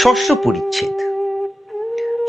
ষষ্ঠ পরিচ্ছেদ।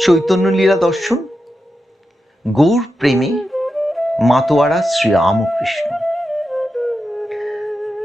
চৈতন্য লীলা দর্শন, গৌর প্রেমে মাতোয়ারা শ্রীরামকৃষ্ণ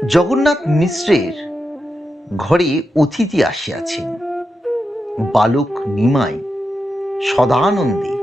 জগন্নাথ মিশ্রের ঘরে অতিথি আসিয়াছেন। বালক নিমাই সদানন্দে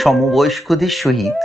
সমবয়স্কদের সহিত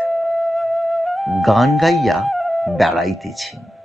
গান গাইয়া বেড়াইতেছেন।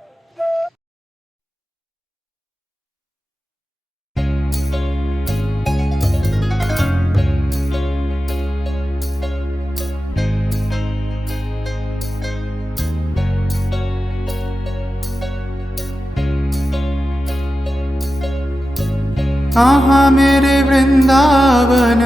कहाँ मेरे वृंदावन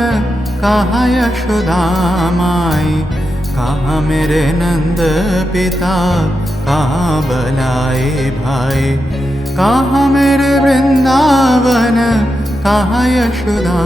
कहाँ यशोदा माई कहाँ मेरे नंद पिता कहाँ बलाए भाई कहाँ मेरे वृंदावन कहाँ यशोदा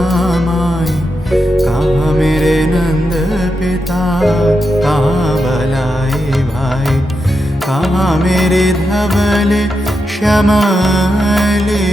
माई कहाँ मेरे नंद पिता कहाँ बलाए भाई कहाँ मेरे धवल श्यामले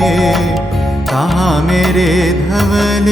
कहाँ मेरे धवल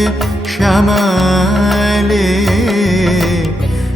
श्यामले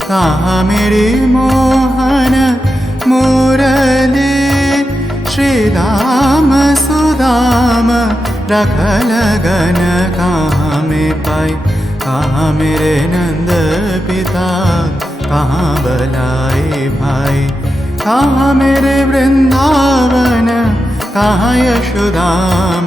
कहाँ मेरे मोहन मुरली श्रीराम सुदाम रख लगन कहाँ में कहाँ मेरे नंद पिता कहाँ बलाए भाई? कहाँ मेरे कहाँ यशोदा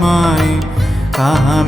माई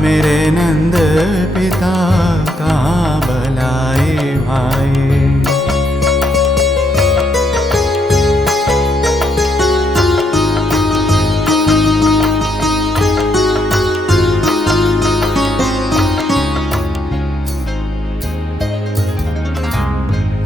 मेरे नंद पिता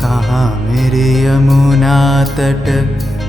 कहाँ मेरे यमुना तट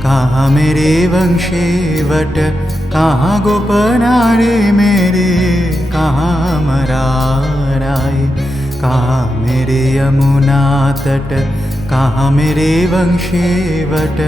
कहाँ मेरे वंशेवट कहाँ गोपनारे मेरे कहाँ मराराय कहाँ मेरे यमुना तट, कहाँ मेरे वंशेवट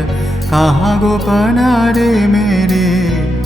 कहाँ गोपनारे मेरे,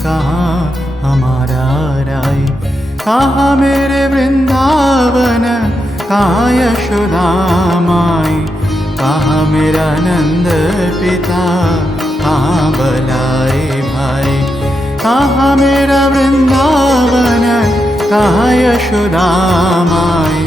कहाँ हमारा राय। कहाँ मेरे वृंदावन, कहाँ यशोदा माई। कहाँ मेरा नंद पिता, कहाँ बलाए भाई। कहाँ मेरा वृंदावन कहाँ यशोदा माई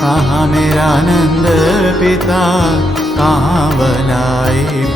कहाँ मेरा नंद पिता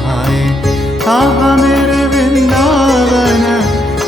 भाई कहाँ मेरे वृंदावन?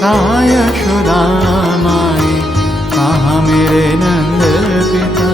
कहाँ यशोदा माई कहाँ मेरे नंद पिता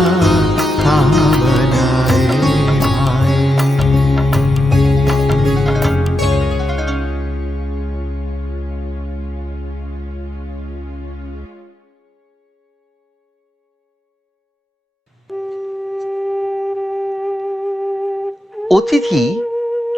অতিথি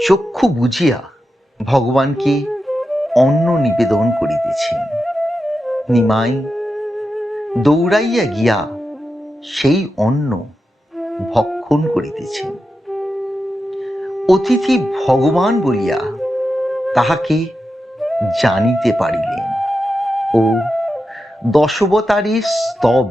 চক্ষু বুঝিয়া ভগবানকে অন্ন নিবেদন করিতেছেন। নিমাই দৌড়াইয়া গিয়া সেই অন্ন ভক্ষণ করিতেছেন। অতিথি ভগবান বলিয়া তাহাকে জানিতে পারিলেন ও দশবতারের স্তব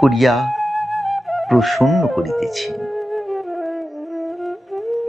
করিয়া প্রসন্ন করিতেছেন।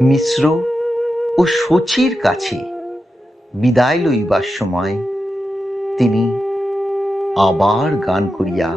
মিশ্র ও শচীর কাছে বিদায় লইবার সময় তিনি আবার গান করিয়া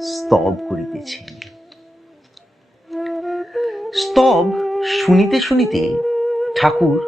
স্তব করিতেছেন। স্তব শুনিতে শুনিতে ঠাকুর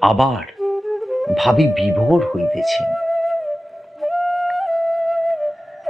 আবার ভাবি বিভোর হইতেছেন।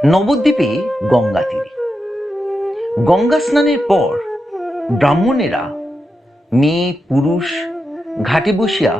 নবদ্বীপে গঙ্গা তীরে। গঙ্গা স্নানের পর ব্রাহ্মণেরা মেয়ে, পুরুষ, ঘাটে বসিয়া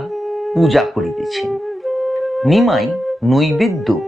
পূজা করিতেছেন। নিমাই নৈবেদ্য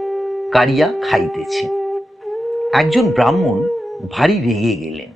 কারিয়া খাইতেছেন। একজন ব্রাহ্মণ ভারী রেগে গেলেন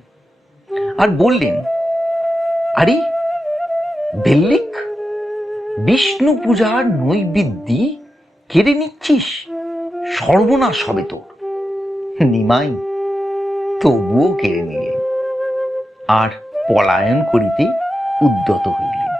আর বললেন, আরে ভেল্লিক বিষ্ণু পূজার নৈবেদ্যি কেড়ে নিচ্ছিস? সর্বনাশ হবে তোর। নিমাই তবুও কেড়ে নিলেন। আর পলায়ন করিতে উদ্যত হইলেন।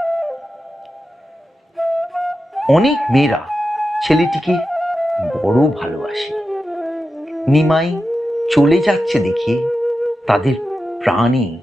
অনেক মেয়েরা ছেলেটিকে বড় ভালোবাসে। নিমাই চলে যাচ্ছে দেখে তাদের প্রাণে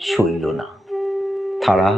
সইল না। তারা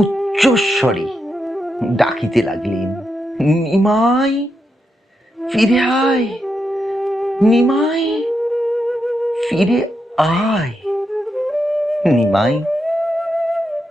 উচ্চস্বরে ডাকিতে লাগলেন, নিমাই, ফিরে আয়, নিমাই, ফিরে আয়। নিমাই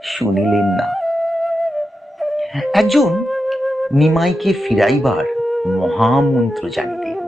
শুনিলেন না। একজন নিমাইকে ফিরাইবার মহামন্ত্র জানিতেন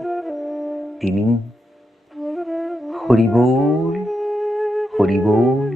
তিনি হরিবোল হরিবোল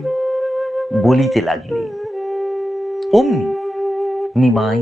বলিতে লাগিলেন, অমনি নিমাই,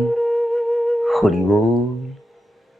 হরিবোল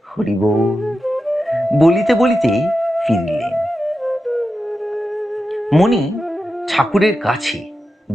হরিবোল বলিতে বলিতে ফিরিলেন। মণি ঠাকুরের কাছে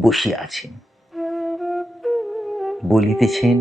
বসিয়া আছেন। বলিতেছেন,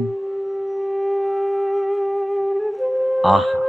আহা,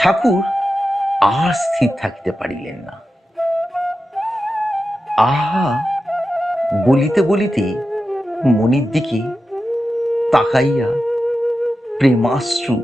ঠাকুর আর স্থির থাকিতে পারিলেন না। আহা, বলিতে বলিতে মনির দিকে তাকাইয়া প্রেমাশ্রু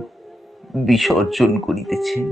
বিসর্জন করিতেছেন।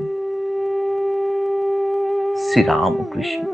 শ্রীরামকৃষ্ণ,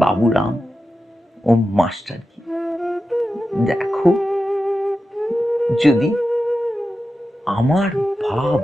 বাবুরাম ও মাস্টার কি দেখো, যদি আমার ভাব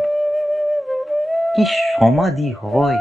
কি সমাধি হয়,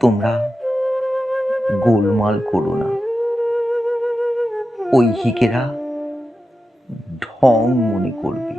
তোমরা গোলমাল করো না। ওই হিকেরা ঢং মনে করবে।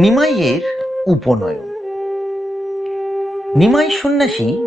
নিমাইয়ের উপনয়ন। নিমাই সন্ন্যাসী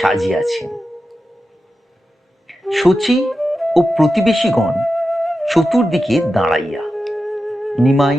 সাজিয়াছেন সচি ও প্রতিবেশীগণ চতুর্দিকে দাঁড়াইয়া নিমাই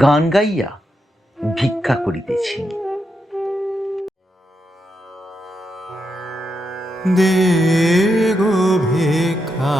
গান গাইয়া ভিক্ষা করিতেছেন। দে গো ভিক্ষা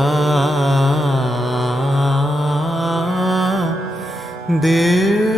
দে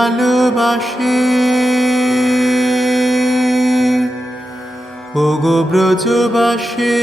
ভালোবাসে। ও গো ব্রজবাসে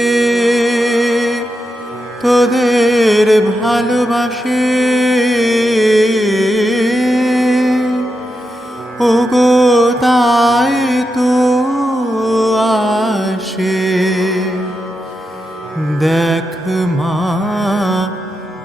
তোদের ভালোবাসে। ও গো তাই তো আসে। দেখ মা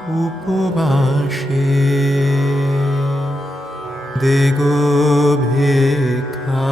উপবাসে। দেগো ভিক্ষা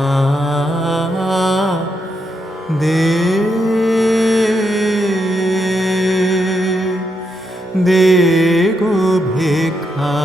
দে দেগো ভিক্ষা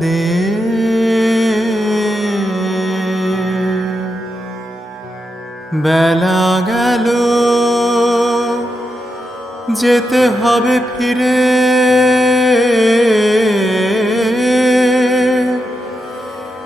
দে। বেলা গেল যেতে হবে ফিরে।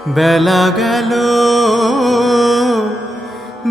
বেলা গেল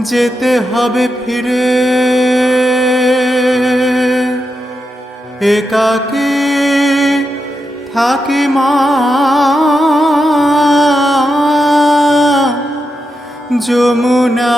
যেতে হবে ফিরে। একাকে থাকি মা। যমুনা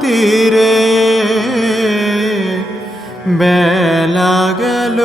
তীরে বেলা গেল।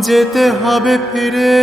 যেতে হবে ফিরে।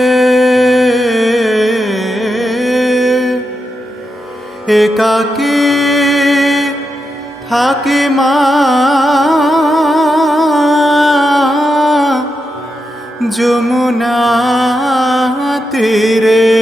একাকে থাকে মা। যমুনা তীরে।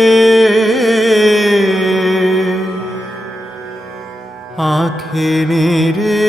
আখে নিরে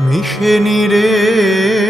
মিশে নিরে।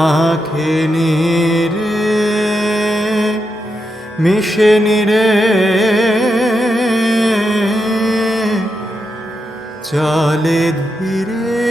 আখে নিরে মিশে নিরে চলে ধীরে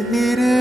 ধীরে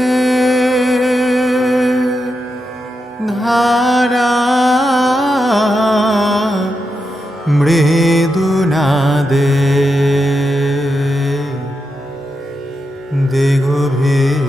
ধারা মৃদু দেগো ভিক্ষা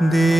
দে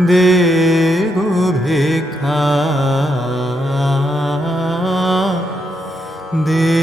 দে দেগো ভিক্ষা দে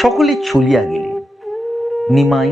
সকলে চলিয়া গেলে নিমাই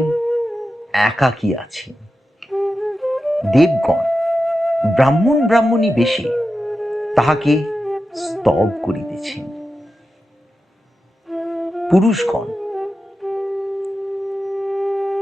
একাকী আছেন। দেবগণ ব্রাহ্মণ ব্রাহ্মণী বেশে তাহাকে স্তব করিতেছেন। পুরুষগণ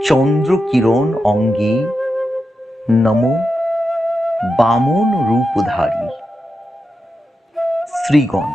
চন্দ্র কিরণ অঙ্গে নম বামন রূপধারী শ্রীগণ,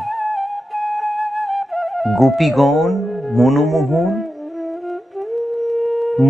গোপীগণ মনমোহন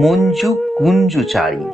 মঞ্জু কুঞ্জচারী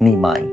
নিমাই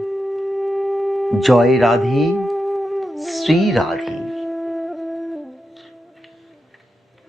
জয় রাধে শ্রী রাধে।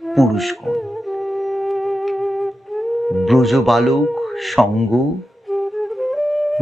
পুরুষগণ ব্রজবালক সঙ্গ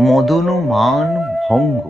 মদনমান ভঙ্গ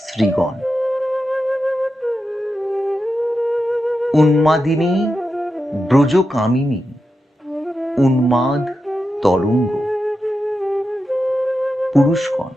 শ্রীগণ। উন্মাদিনী ব্রজকামিনী উন্মাদ তরঙ্গ পুরুষগণ।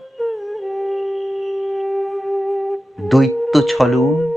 দৈত্য ছলন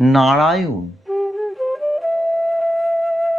নারায়ণ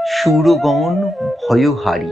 সুরগণ ভয়হারী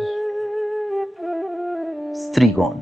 স্ত্রীগণ।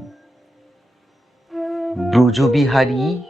ব্রজবিহারী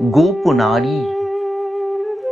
গোপনারী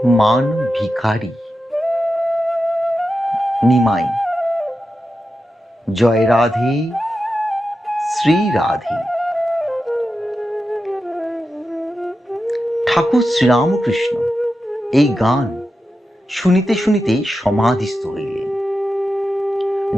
মান ভিখারি। নিমাই জয় রাধে শ্রী রাধে ঠাকুর শ্রীরামকৃষ্ণ এই গান শুনিতে শুনিতে সমাধিস্থ হইলেন।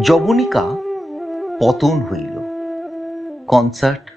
যবনিকা পতন হইল, কনসার্ট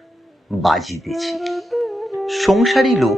বাজিতেছে। সংসারী লোক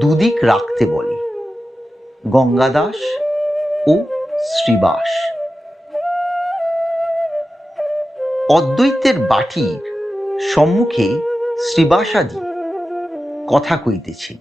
দুদিক রাখতে বলে গঙ্গাদাস ও শ্রীবাস। অদ্বৈতের বাটির সম্মুখে শ্রীবাসাদি কথা কইতেছে,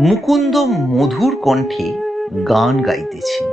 মুকুন্দ মধুর কণ্ঠে গান গাইতেছে।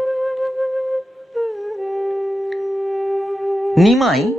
নিমাই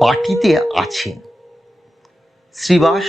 বাটিতে আছেন, শ্রীবাস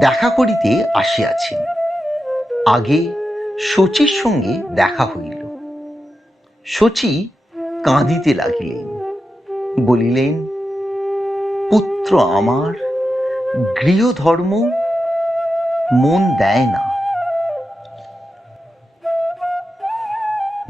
দেখা করিতে আসিয়াছেন। আগে শচীর সঙ্গে দেখা হইল। শচী কাঁদিতে লাগিলেন, বলিলেন, পুত্র আমার, গৃহধর্ম মন দেয় না।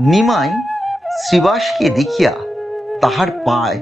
নিমাই শ্রীবাসকে দেখিয়া তাহার পায়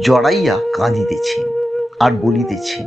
জড়াইয়া কাঁদিতেছেন আর বলিতেছেন,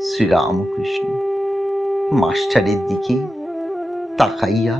শ্রীরামকৃষ্ণ মাস্টারের দিকে তাকাইয়া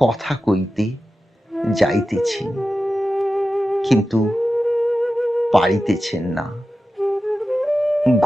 কথা কইতে যাইতেছেন, কিন্তু পারিতেছেন না।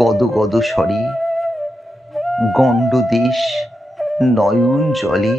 গদ গদ স্বরে গণ্ডদেশ নয়ন জলে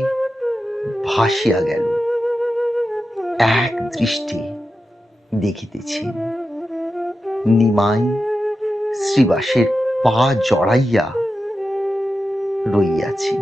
ভাসিয়া গেল। এক দৃষ্টি দেখিতেছেন, নিমাই শ্রীবাসের পা জড়াইয়া রইয়াছেন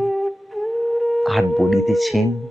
আর বলিতেছেন,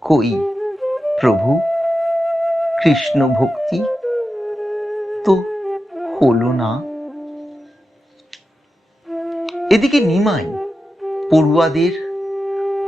কই প্রভু কৃষ্ণ ভক্তি তো হলো না? এদিকে নিমাই পড়ুয়াদের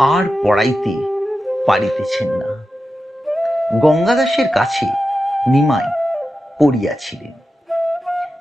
আর পড়াইতে পারিতেছেন না। গঙ্গাদাসের কাছে নিমাই পড়িয়াছিলেন।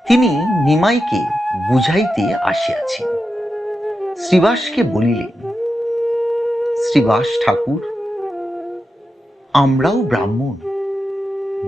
তিনি নিমাইকে বুঝাইতে আসিয়াছেন। শ্রীবাসকে বলিলেন শ্রীবাস ঠাকুর, আমরাও ব্রাহ্মণ,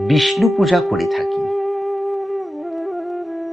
বিষ্ণু পূজা করে থাকি।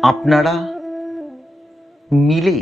আপনারা মিলে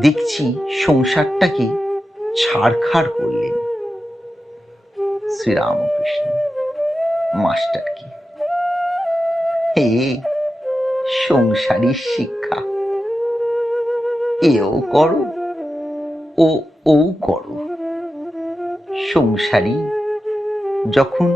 দেখছি সংসারটাকে ছাড়খাড় করলেন। শ্রীরামকৃষ্ণ মাস্টার কি হে সংসারী শিক্ষা এও করো, ও ও করো। সংসারী যখন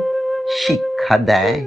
শিক্ষা দেয়,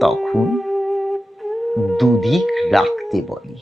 তখন দুদিক রাখতে বলি।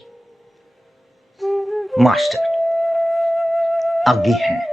মাস্টার, আগে হ্যাঁ।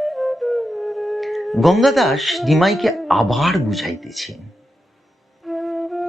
গঙ্গাদাস নিমাইকে আবার বুঝাইতেছেন।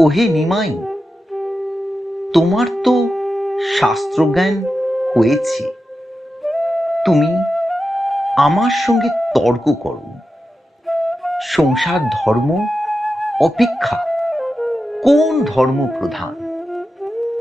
ওহে নিমাই, তোমার তো শাস্ত্রজ্ঞান হয়েছে। তুমি আমার সঙ্গে তর্ক করো। সংসার ধর্ম অপেক্ষা কোন ধর্ম প্রধান?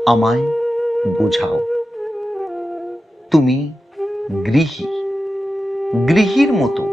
আমায় বোঝাও। তুমি গৃহী। গৃহীর মতো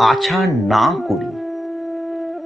আচার না করি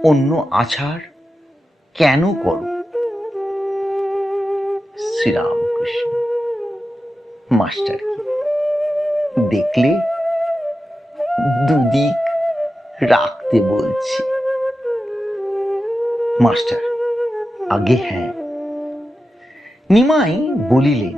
অন্য আচার কেন করো? শ্রীরামকৃষ্ণ। মাস্টার দেখলে দুদিক রাখতে বলছি। মাস্টার, আগে হ্যাঁ। নিমাই বলিলেন,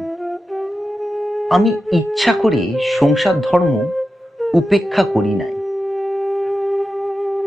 আমি ইচ্ছা করে সংসার ধর্ম উপেক্ষা করি নাই।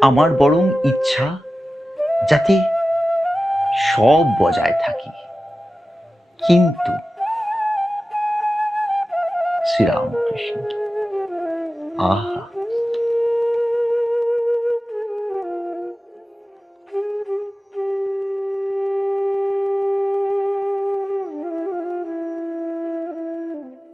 আমার বরং ইচ্ছা যাতে সব বজায় থাকে। কিন্তু শ্রীরামকৃষ্ণ আহা।